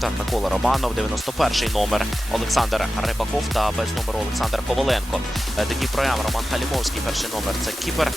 капітан Микола Романов, 91-й номер Олександр Рибаков та без номеру Олександр Коваленко. Е, Дніпро М, Роман Халімовський, перший номер це Кіпер.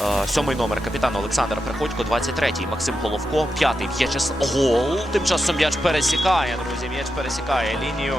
Е, Сьомий номер капітан Олександр Приходько, 23-й Максим Головко, п'ятий В'ячес Гол. Тим часом м'яч пересікає, друзі. М'яч пересікає лінію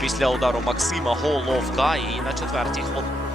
після удару Максима Головка. І на четвертій хвилині.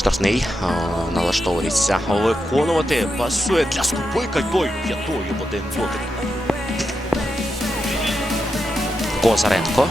Штрафний налаштовується виконувати. Пасує для скупика той п'ятою в один дотик. Козаренко.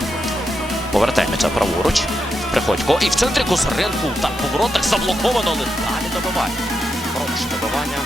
Повертає праворуч. Приходько. І в центрі Козаренко. Так, по воротах заблоковано, але далі добиває. Хороше добивання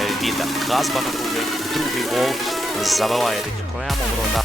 е, від Казба на другий. Гол. Забиває Дніпро у ворота.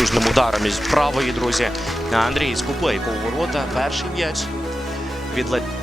Потужним ударом із правої, друзі. Андрій Скуплей по ворота. Перший м'яч відлет. I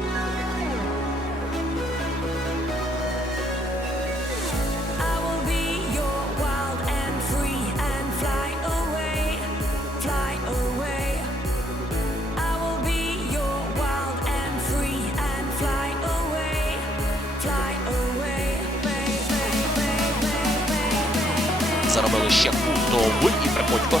Заробили ще кутовий і приходько.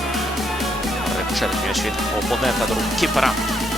М'яч від опонента до кіпера.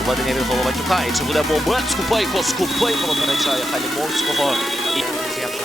Введення від Головатюка. І чи буде момент? Скупейко, Скупейко випереджає Халімовського. І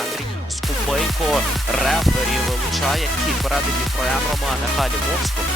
Андрій Скупейко рефері вилучає кіпера Дніпроям Романа Халімовського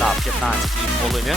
на 15-й хвилині.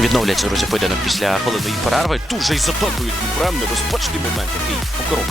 Відновляється друзі поєдинок після хвилиної перерви. Дуже із атакою Дніпрем. Небезпечний момент, який округ.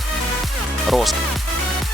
Роск.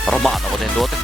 Романов один дотик.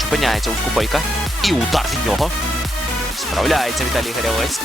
Чупиняється у Скупейка. І удар від нього. Справляється Віталій Гарявець.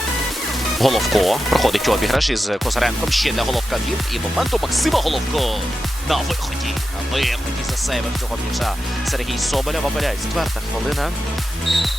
Головко проходить обіграш із Козаренком. Ще для Головка він. І моменту Максима Головко на виході. На виході засейвив цього м'яча. Сергій Соболєв обеляє. Четверта хвилина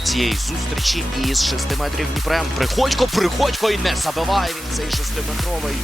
цієї зустрічі із 6 метрів Дніпрем. Приходько, приходько і не забиває він цей шестиметровий.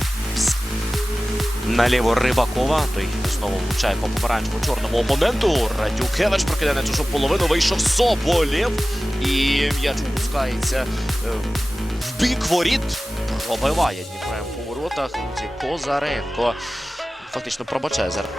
Наліво Рибакова. Той знову влучає по помаранчевому чорному опоненту. Радюкевич прокидає на чужу половину. Вийшов Соболєв. І м'яч опускається е, в бік воріт. Пробиває Дніпрем по воротах. Козаренко. Фактично пробачає зараз.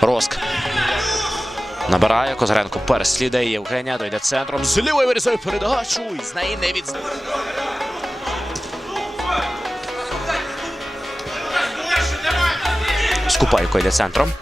Роск. Набирає Козаренко переслідує Євгенія, дойде центром. З лівої вирізає передачу і з неї не від... Скупайко йде центром.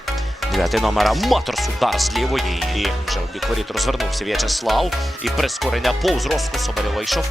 Дев'ятий номер Маторс удар з лівої. І вже в бік розвернувся В'ячеслав. І прискорення повз Роску Соболєв вийшов.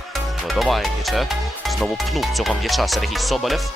Вибиває м'яче. Знову пнув цього м'яча Сергій Соболєв.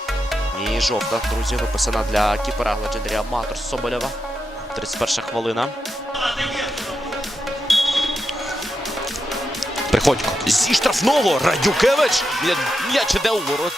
І жовта, друзі, виписана для кіпера Легендарія Маторс Соболєва. 31 хвилина. Приходько зі штрафного Радюкевич. М'я- М'яч іде у ворот.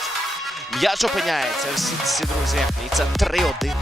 М'яч опиняється всі ці друзі. І це 3-1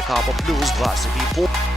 на 32 хвилині. Гандикапо плюс 2 собі по.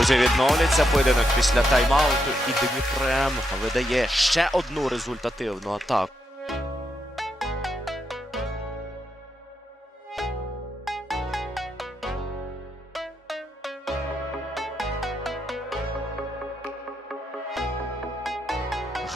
Друзі, відновляться поєдинок після тайм-ауту і Дніпрем видає ще одну результативну атаку.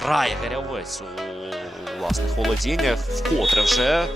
Грає Гарявець у власних володіннях, вкотре вже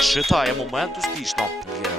читає момент успішно.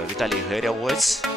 Віталій Герявець.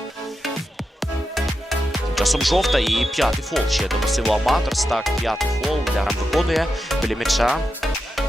Часом жовта і п'ятий фол ще до масиву Аматорс. Так, п'ятий фол для Рам виконує біля м'яча.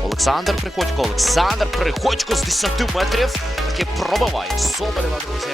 Олександр Приходько. Олександр Приходько з 10 метрів. Таки пробиває Соболєва, друзі.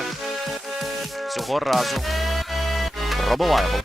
Цього разу пробиває гол.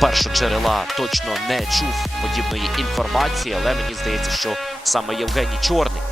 Першого джерела точно не чув подібної інформації, але мені здається, що саме Євгеній Чорний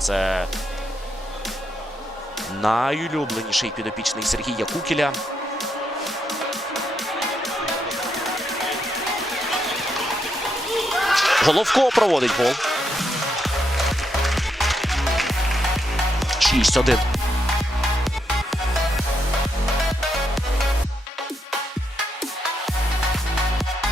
це найулюбленіший підопічний Сергія Кукіля. Головко проводить гол. 6-1.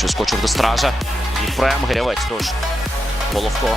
М'яч вискочив до стража. Єфрем, Грявець тож. Головко.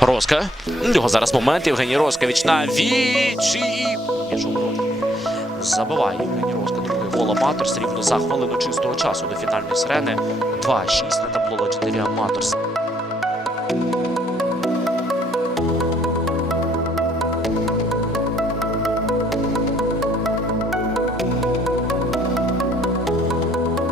Роска. Його зараз момент. Євгеній Роскавіч на вічі. Забиває Євгеній Роска. Другий гол Аматорс рівно за хвилину чистого часу до фінальної сирени. 2-6 на табло Легендарі Аматорс.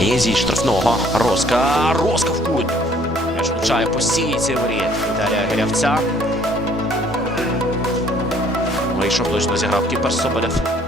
І зі штрафного Роска. Роска в кут. М'яч влучає по стійці воріт Віталія Грявця. Вийшов точно зіграв кіпер Соболєв.